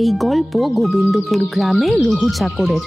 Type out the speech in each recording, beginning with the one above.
এই গল্প গোবিন্দপুর গ্রামে রঘু চাকরের।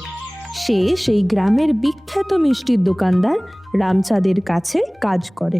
সে সেই গ্রামের বিখ্যাত মিষ্টির দোকানদার রামচাঁদের কাছে কাজ করে।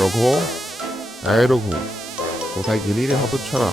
রঘু এই রঘু কোথায় গেলি রে হতচ্ছাড়া?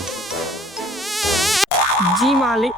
জি মালিক।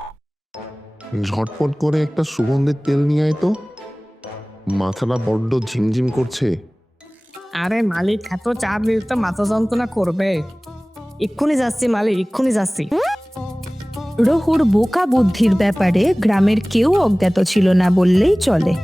ঝটপট করে একটা সুগন্ধের তেল নিয়ে আয় তো। মাথাটা বড্ড ঝিমঝিম করছে। আরে মালিক এত চাপ দিলে তো মাথা যন্ত্রণা করবে। এক্ষুনি যাচ্ছি মালিক এক্ষুনি যাচ্ছি। রহুর বোকা বুদ্ধির ব্যাপারে গ্রামের কেউ অজ্ঞাত ছিল না বললেই চলে।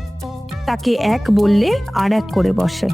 তাকে এক বললে আর এক করে বসে।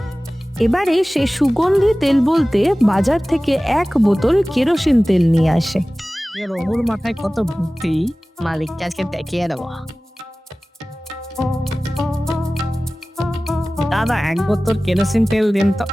এবারে সে সুগন্ধি তেল বলতে বাজার থেকে এক বোতল কেরোসিন তেল নিয়ে আসে। যে রঘুর মাথায় কত বুদ্ধি মালিককে আজকে দেখিয়ে দেবো। দাদা এক বোতল কেরোসিন তেল দিন তো।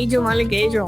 এই যে মালিক এই যে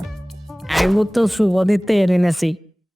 এক বোতল সুগন্ধি তেল এনেছি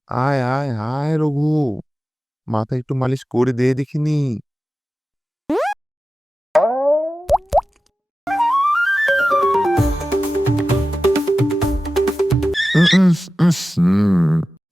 আয় আয় আয় রঘু মাথা একটু মালিশ করে দিয়ে দেখিনি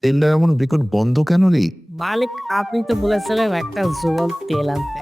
তেলটা এমন বিকট বন্ধ কেন রে মালিক আপনি তো বলেছিলেন একটা সুগন্ধ তেল আনতে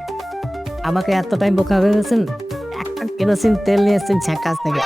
আমাকে এত টাইম বোকা ভেবেছেন একটা কেরোসিন তেল নিয়ে এসেছেন ঝাঁকাস থেকে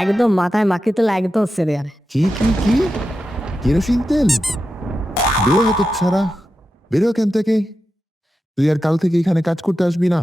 একদম মাথায় মাখি তেল একদম সেরে আর কি কি কি? কেরোসিন তেল? বেরো হতো ছাড়া। বেরো এখান থেকে। তুই আর কাল থেকে এখানে কাজ করতে আসবি না।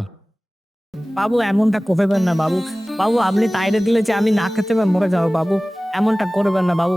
বাবু এমনটা করবেন না বাবু। বাবু আপনি তাইরে দিলে যে আমি না খেতে পারে মরে যাব বাবু। এমনটা করবেন না বাবু।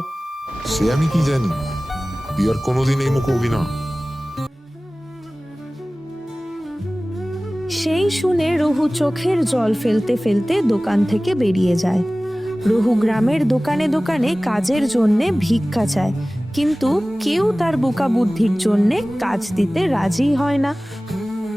সে আমি কি জানি? তুই আর কোনোদিন এই মুখ হবি না। সেই শুনে রঘু চোখের জল ফেলতে ফেলতে দোকান থেকে বেরিয়ে যায়। রঘু গ্রামের দোকানে দোকানে কাজের জন্যে ভিক্ষা চায়। কিন্তু কেউ তার বোকা বুদ্ধির জন্যে কাজ দিতে রাজি হয় না।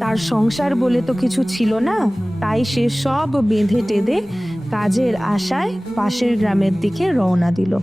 তার সংসার বলে তো কিছু ছিল না, তাই সে সব বেঁধে টেঁধে কাজের আশায় পাশের গ্রামের দিকে রওনা দিল।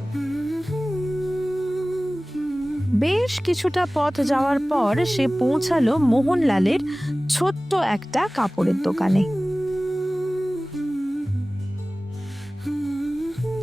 বেশ কিছুটা পথ যাওয়ার পর সে পৌঁছালো মোহনলালের ছোট্ট একটা কাপড়ের দোকানে।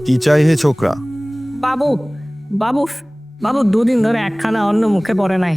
কি চাই হে ছোকরা? বাবু বাবু বাবু দুদিন ধরে একখানা অন্য মুখে পড়ে নাই।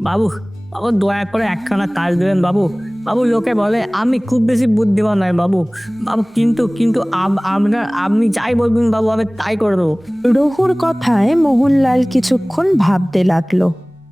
বাবু বাবু দয়া করে একখানা কাজ দেবেন বাবু। বাবু লোকে বলে আমি খুব বেশি বুদ্ধিমান নয় বাবু। বাবু কিন্তু কিন্তু আপনার আপনি যাই বলবেন বাবু আমি তাই করে দেবো। রঘুর কথায় মোহনলাল কিছুক্ষণ ভাবতে লাগল।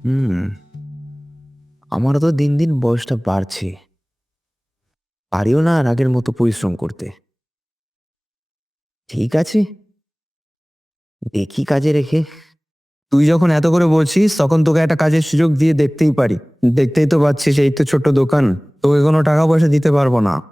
হুম আমারও তো দিন দিন বয়সটা বাড়ছে। পারিও না আর আগের মতো পরিশ্রম করতে। ঠিক আছে। দেখি কাজে রেখে। তুই যখন এত করে বলছিস তখন তোকে একটা কাজের সুযোগ দিয়ে দেখতেই পারি। দেখতেই তো পাচ্ছিস এই তো ছোট্ট দোকান। তোকে কোনো টাকা পয়সা দিতে পারব না।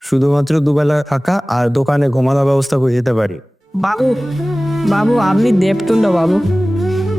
শুধুমাত্র দুবেলা থাকা আর দোকানে ঘুমানোর ব্যবস্থা করে দিতে পারি। বাবু বাবু আপনি দেবতুল্য বাবু।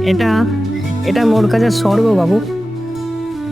এটা এটা মোর কাছে স্বর্গ বাবু।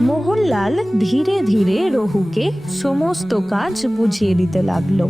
মোহনলাল ধীরে ধীরে রহুকে সমস্ত কাজ বুঝিয়ে দিতে লাগল।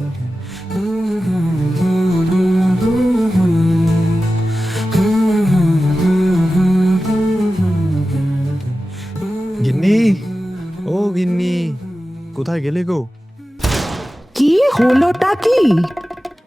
গিন্নি ও গিন্নি কোথায় গেলে গো? কি হলোটা কি?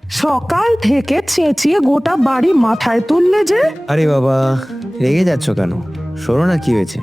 সকাল থেকে চেঁচিয়ে গোটা বাড়ি মাথায় তুললে যে। আরে বাবা রেগে যাচ্ছ কেন? শোনো না কি হয়েছে।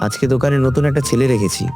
আজকে দোকানে নতুন একটা ছেলে রেখেছি।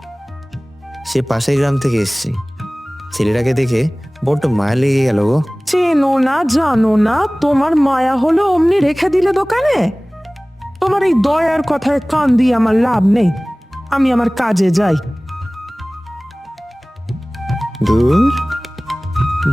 সে পাশের গ্রাম থেকে এসছে। ছেলেটাকে দেখে বড্ড মায়া লেগে গেল গো। চেনো না জানো না তোমার মায়া হলো অমনি রেখে দিলে দোকানে? তোমার এই দয়ার কথায় কান দিয়ে আমার লাভ নেই। আমি আমার কাজে যাই। দূর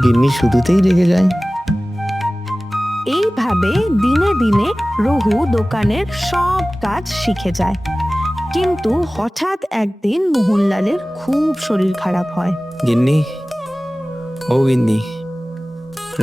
গিন্নি শুধুতেই রেগে যায়। এইভাবে দিনে দিনে রঘু দোকানের সব কাজ শিখে যায়। কিন্তু হঠাৎ একদিন মোহনলালের খুব শরীর খারাপ হয়। গিন্নি ও গিন্নি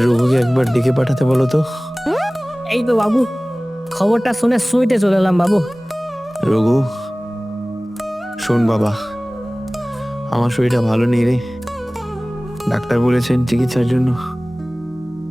রঘুকে একবার ডেকে পাঠাতে বলো তো। এই তো বাবু খবরটা শুনে শুইতে চলে এলাম বাবু। রঘু শোন বাবা আমার শরীরটা ভালো নেই রে। ডাক্তার বলেছেন চিকিৎসার জন্য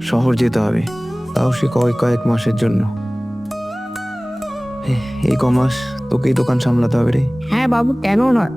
শহর যেতে হবে তাও সে কয়েক কয়েক মাসের জন্য। এই ক মাস তোকেই দোকান সামলাতে হবে রে। হ্যাঁ বাবু কেন নয়?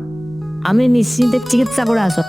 আমি নিশ্চিন্তে চিকিৎসা করে আসো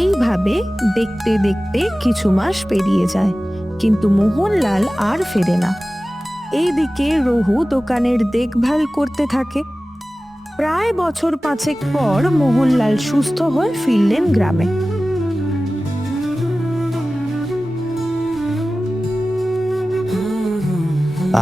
এইভাবে দেখতে দেখতে কিছু মাস পেরিয়ে যায় কিন্তু মোহনলাল আর ফেরে না। এইদিকে রঘু দোকানের দেখভাল করতে থাকে। প্রায় বছর পাঁচেক পর মোহনলাল সুস্থ হয়ে ফিরলেন গ্রামে।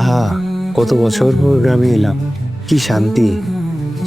আহা কত বছর পর গ্রামে এলাম। কি শান্তি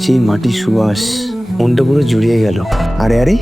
সেই মাটির সুবাস মনটা পুরো জুড়িয়ে গেল। আরে আরে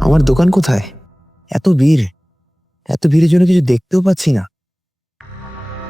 আমার দোকান কোথায়? এত ভিড়। এত ভিড়ের জন্য কিছু দেখতেও পাচ্ছি না।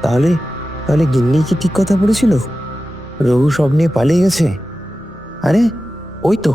তাহলে তাহলে গিন্নি কি ঠিক কথা বলেছিল? রঘু সব নিয়ে পালিয়ে গেছে? আরে ওই তো।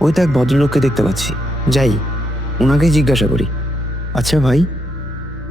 ওই তো এক ভদ্রলোককে দেখতে পাচ্ছি। যাই ওনাকে জিজ্ঞাসা করি। আচ্ছা ভাই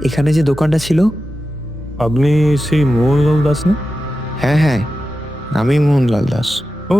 এখানে যে দোকানটা ছিল? আপনি সেই মোহনলাল দাস না? হ্যাঁ হ্যাঁ। আমি মোহনলাল দাস। ও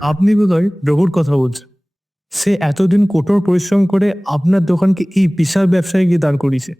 আপনি বোধহয় রঘুর কথা বলছেন। সে এতদিন কঠোর পরিশ্রম করে আপনার দোকানকে এই বিশাল ব্যবসায় গিয়ে দাঁড় করিয়েছে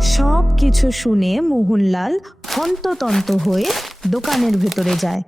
সব কিছু শুনে মোহনলাল হন্ততন্ত হয়ে দোকানের ভেতরে যায়।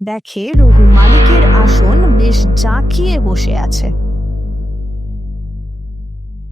দেখে রঘু মালিকের আসন বেশ জাঁকিয়ে বসে আছে।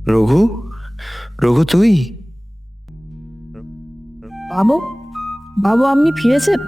রঘু? রঘু তুই? বাবু? বাবু আপনি ফিরেছেন?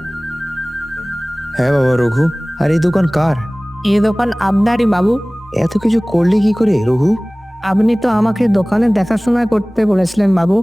হ্যাঁ বাবা রঘু। আর এই দোকান কার? এই দোকান আপনারই বাবু। এত কিছু করলি কি করে রঘু? আপনি তো আমাকে দোকানে দেখাশোনা করতে বলেছিলেন বাবু।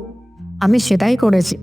আমি সেটাই করেছি।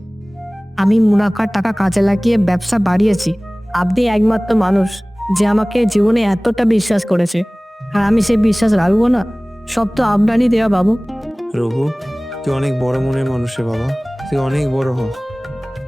আমি মুনাফার টাকা কাজে লাগিয়ে ব্যবসা বাড়িয়েছি। আপনি একমাত্র মানুষ যে আমাকে জীবনে এতটা বিশ্বাস করেছে। আর আমি সেই বিশ্বাস রাখব না। সব তো আপনারই দেওয়া বাবু। রঘু তুই অনেক বড় মনের মানুষ রে বাবা। তুই অনেক বড় হ।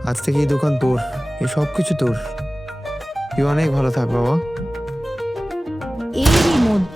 আজ থেকে এই দোকান তোর এই সব কিছু তোর। তুই অনেক ভালো থাক বাবা।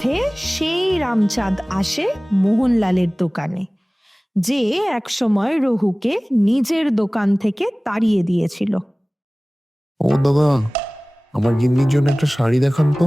মধ্যে সেই রামচাঁদ আসে মোহনলালের দোকানে যে একসময় রহুকে নিজের দোকান থেকে তাড়িয়ে দিয়েছিল। ও দাদা আমার গিন্নির জন্য একটা শাড়ি দেখান তো।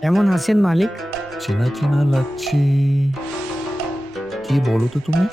কেমন আছেন মালিক? চেনা চেনা লাগছে। কি বলো তো তুমি?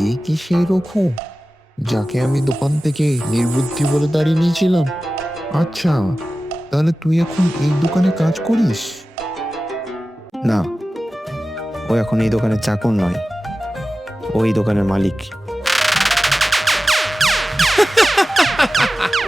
এই কি সেই রকম যাকে আমি দোকান থেকে নির্বুদ্ধি বলে দাঁড়িয়ে নিয়েছিলাম? আচ্ছা তাহলে তুই এখন এই দোকানে কাজ করিস? না ও এখন এই দোকানের চাকর নয়। ওই দোকানের মালিক।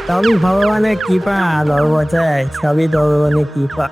সবই ভগবানের কৃপা দরবাজায় সবই ভগবানের কৃপা।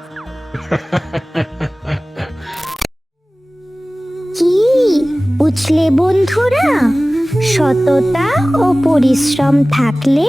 কি বুঝলে বন্ধুরা? সততা ও পরিশ্রম থাকলে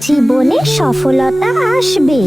জীবনে সফলতা আসবে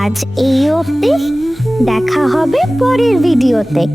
আজ এই অবধি দেখা হবে পরের ভিডিওতে।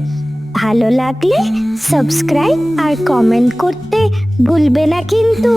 ভালো লাগলে সাবস্ক্রাইব আর কমেন্ট করতে ভুলবে না কিন্তু।